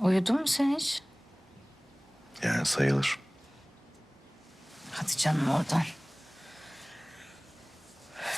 Uyudun mu sen hiç? Yani sayılır. Hadi canım oradan.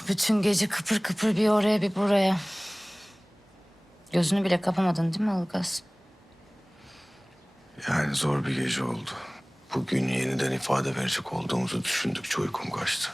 Bütün gece kıpır kıpır bir oraya bir buraya. Gözünü bile kapamadın değil mi Ilgaz? Yani zor bir gece oldu. Bugün yeniden ifade verecek olduğumuzu düşündükçe uykum kaçtı.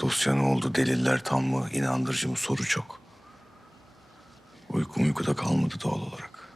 Dosya ne oldu, deliller tam mı, inandırıcı mı soru çok. Uykum uykuda kalmadı doğal olarak.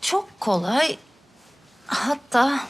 Çok kolay. Hatta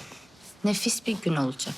nefis bir gün olacak.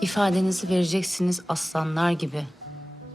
İfadenizi vereceksiniz aslanlar gibi.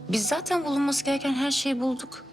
Biz zaten bulunması gereken her şeyi bulduk.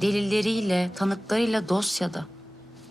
Delilleriyle, tanıklarıyla dosyada.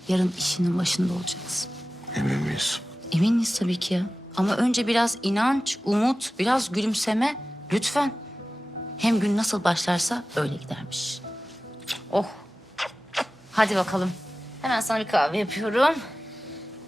Yarın işinin başında olacağız. Emin miyiz? Eminiz tabii ki ya. Ama önce biraz inanç, umut, biraz gülümseme. Lütfen. Hem gün nasıl başlarsa öyle gidermiş. Oh. Hadi bakalım. Hemen sana bir kahve yapıyorum.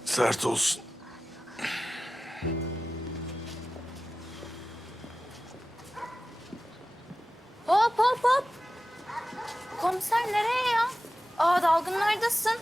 Sert olsun. Hop hop hop. Komiser nereye ya? Aa dalgınlardasın.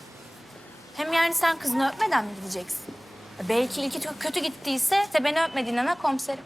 Hem yani sen kızını öpmeden mi gideceksin? Belki ilki çok kötü gittiyse de beni öpmediğin ana komiserim.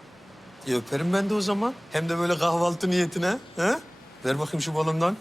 Ya öperim ben de o zaman. Hem de böyle kahvaltı niyetine. He? Ver bakayım şu balondan.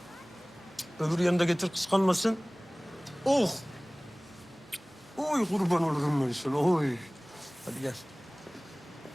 Öbür yanında getir kıskanmasın. Oh! Oy kurban olurum ben sana. Oy. Hadi gel.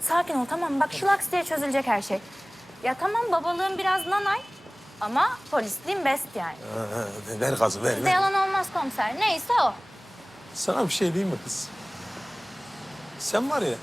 Sakin ol tamam? Bak şılaks diye çözülecek her şey. Ya tamam babalığın biraz nanay ama polisliğin best yani. Ha, ver gazı ver. Bizde ver. yalan olmaz komiser. Neyse o. Sana bir şey diyeyim mi kız? Sen var ya,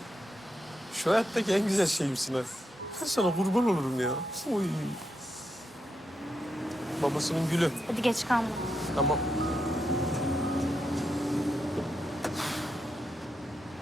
şu hayattaki en güzel şeyimsin ha. Ben sana kurban olurum ya. Oy. Babasının gülü. Hadi geç kalma. Tamam.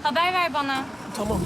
Haber ver bana. Tamam.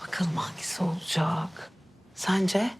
Bakalım hangisi olacak. Sence?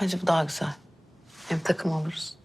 Bence bu daha güzel. Hem takım oluruz.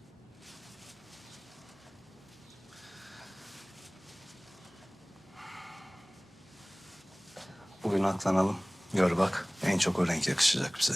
Bugün aklanalım. Gör bak, en çok o renk yakışacak bize.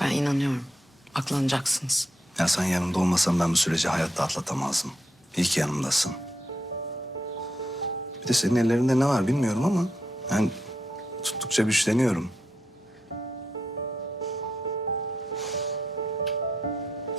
Ben inanıyorum. Aklanacaksınız. Ya sen yanımda olmasan ben bu süreci hayatta atlatamazdım. İyi ki yanımdasın. Bir de senin ellerinde ne var bilmiyorum ama... ...ben tuttukça güçleniyorum.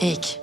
İlk.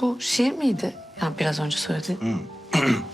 Bu şiir miydi? Yani biraz önce söylediğin.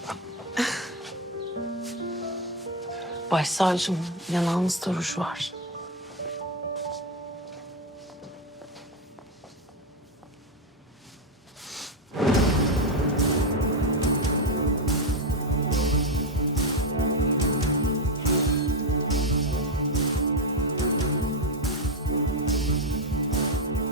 Başsavcım, yanağınızda ruj var.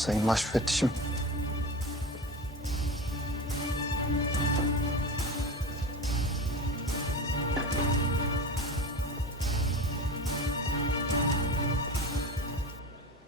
Sayın Başmüfettişim.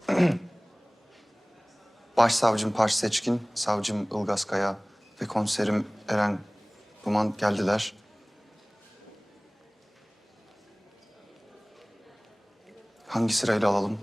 Başsavcım Pars Seçkin, savcım Ilgaz Kaya ve komiserim Eren Duman geldiler. Hangi sırayla alalım?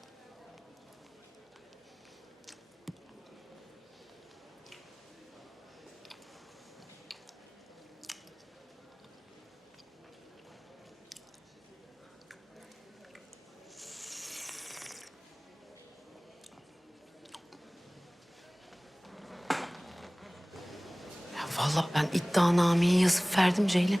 Vallahi ben iddianameyi yazıp verdim Ceylin.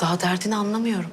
Daha derdini anlamıyorum.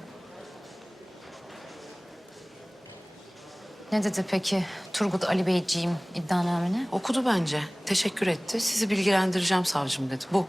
Ne dedi peki Turgut Ali Beyciğim iddianamene? Okudu bence. Teşekkür etti. Sizi bilgilendireceğim savcım dedi. Bu.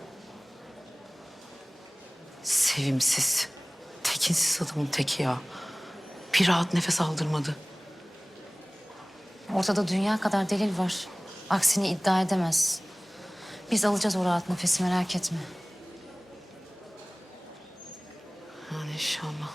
Sevimsiz. Tekinsiz adamın teki ya. Bir rahat nefes aldırmadı. Ortada dünya kadar delil var. Aksini iddia edemez. Biz alacağız o rahat nefesi merak etme. Yani inşallah.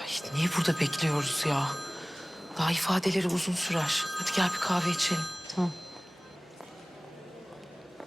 Ay, niye burada bekliyoruz ya? Daha ifadeleri uzun sürer. Hadi gel bir kahve içelim. Tamam.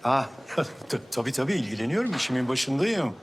Ha, t- tabii tabii ilgileniyorum. işimin başındayım.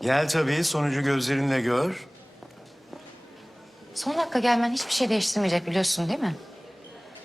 Gel tabii sonucu gözlerinle gör. Son dakika gelmen hiçbir şey değiştirmeyecek biliyorsun değil mi?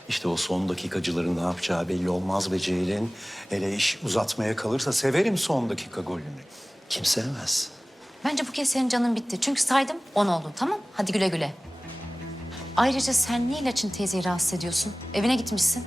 İşte o son dakikacıların ne yapacağı belli olmaz be Ceylin. Hele iş uzatmaya kalırsa severim son dakika golünü. Kim sevmez? Bence bu kez senin canın bitti. Çünkü saydım on oldun tamam Hadi güle güle. Ayrıca sen niye Laçın teyzeyi rahatsız ediyorsun? Evine gitmişsin.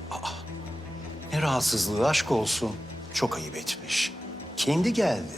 Ne rahatsızlığı aşk olsun. Çok ayıp etmiş. Kendi geldi.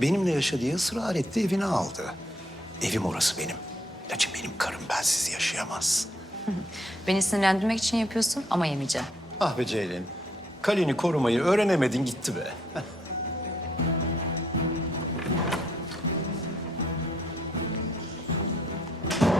Benimle yaşa diye ısrar etti, evine aldı. Evim orası benim. Lakin benim karım bensiz yaşayamaz. Beni sinirlendirmek için yapıyorsun ama yemeyeceğim. Ah be Ceylin. Kaleni korumayı öğrenemedin gitti be.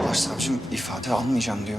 Başsavcım ifade almayacağım diyor.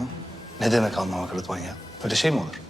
Ne demek anlamak Rıdvan ya? Öyle şey mi olur?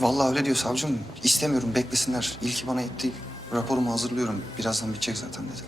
Vallahi öyle diyor savcım. İstemiyorum beklesinler. İlki bana yetti. Raporumu hazırlıyorum. Birazdan bitecek zaten dedi.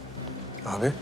Abi,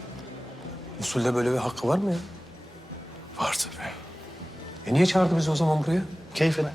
usulde böyle bir hakkı var mı ya? Var tabii. E niye çağırdı bizi o zaman buraya? Keyfine.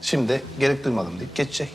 Şimdi gerek duymadım deyip geçecek.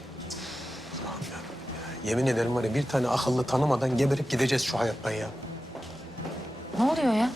Yemin ederim var ya bir tane akıllı tanımadan geberip gideceğiz şu hayattan ya. Ne oluyor ya?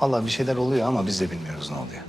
Vallahi bir şeyler oluyor ama biz de bilmiyoruz ne oluyor.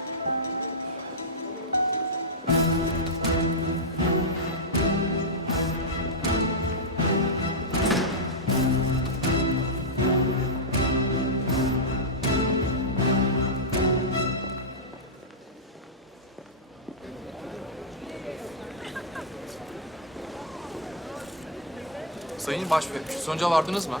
Sayın Başmüfettiş, sonuca vardınız mı?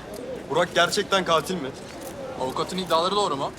Burak gerçekten katil mi? Avukatın iddiaları doğru mu?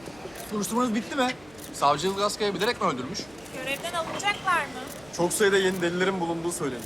Duruşturmanız bitti mi? Savcı Ilgaz Kaya bilerek mi öldürmüş? Görevden alınacaklar mı? Çok sayıda yeni delillerin bulunduğu söyleniyor.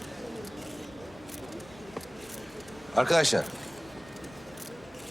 Arkadaşlar,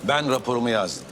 ben raporumu yazdım.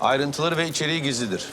Ayrıntıları ve içeriği gizlidir.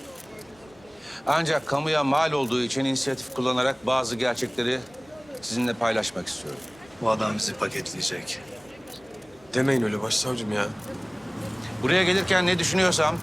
Ancak kamuya mal olduğu için inisiyatif kullanarak bazı gerçekleri sizinle paylaşmak istiyorum. Bu adam bizi paketleyecek. Demeyin öyle başsavcım ya. Buraya gelirken ne düşünüyorsam,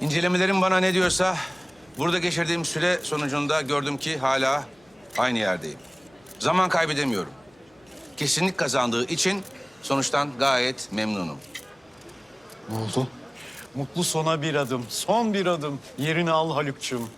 incelemelerim bana ne diyorsa, burada geçirdiğim süre sonucunda gördüm ki hala aynı yerdeyim. Zaman kaybedemiyorum. Kesinlik kazandığı için sonuçtan gayet memnunum. Ne oldu? Mutlu sona bir adım, son bir adım. Yerini al Haluk'cum.